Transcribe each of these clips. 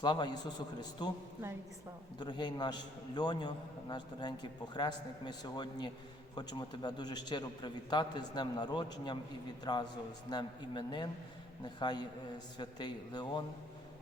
Слава Ісусу Христу! Навіки слава. Дорогий наш Льоню, наш дорогенький похресник, ми сьогодні хочемо тебе дуже щиро привітати з днем народженням і відразу з днем іменин. Нехай е, святий Леон,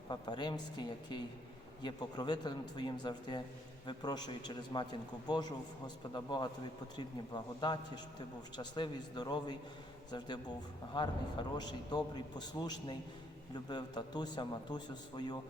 Папа Римський, який є покровителем Твоїм завжди, випрошує через матінку Божу, в Господа Бога тобі потрібні благодаті, щоб ти був щасливий, здоровий, завжди був гарний, хороший, добрий, послушний, любив татуся, матусю свою.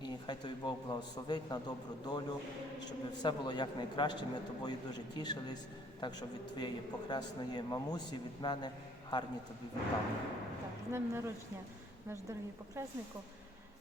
І хай тобі Бог благословить на добру долю, щоб все було якнайкраще. Ми тобою дуже тішились. Так що від твоєї похресної мамусі, від мене гарні тобі вітання. Так, з днем народження, наш дорогий покреснику.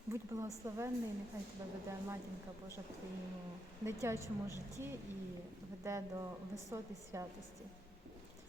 Будь благословенний, нехай тебе веде матінка Божа в твоєму дитячому житті і веде до висот і святості.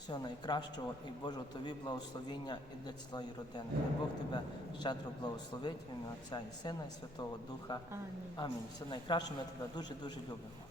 Всього найкращого і Божого тобі благословіння і для цілої родини. Хай Бог тебе щедро благословить в ім'я Отця і Сина і Святого Духа. Амінь. Амінь. Все найкраще, ми тебе дуже дуже любимо.